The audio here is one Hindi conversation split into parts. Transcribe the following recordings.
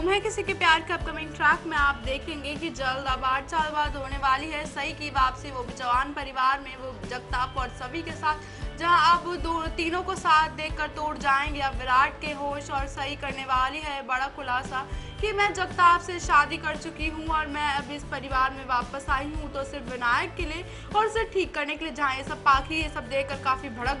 गुम है किसी के प्यार के अपकमिंग ट्रैक में आप देखेंगे कि जल्द अब आठ साल बाद होने वाली है। सही की वापसी वो जवान परिवार में, वो जगताप और सभी के साथ, जहाँ अब दो, तीनों को साथ देकर तोड़ जाएँगे। अब विराट के होश और सही करने वाली है। बड़ा खुलासा कि मैं जगताप से शादी कर चुकी हूँ और मैं अब इस परिवार में वापस आई हूँ। तो सिर्फ़ विनायक के लिए और उसे ठीक करने के लिए जहाँ ये सब पाखी, ये सब देखकर काफ़ी भड़क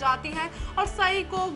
जाती है और सही को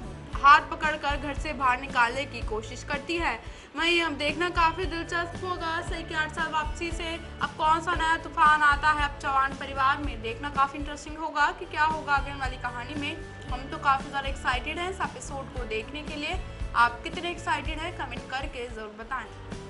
हाथ पकड़कर घर से बाहर निकालने की कोशिश करती है। वहीं अब देखना काफ़ी दिलचस्प होगा। सही के आठ साल वापसी से अब कौन सा नया तूफ़ान आता है? अब चौहान परिवार में देखना काफ़ी इंटरेस्टिंग होगा कि क्या होगा आगे वाली कहानी में। हम तो काफ़ी ज़्यादा एक्साइटेड हैं इस एपिसोड को देखने के लिए। आप कितने एक्साइटेड हैं? कमेंट करके ज़रूर बताएँ।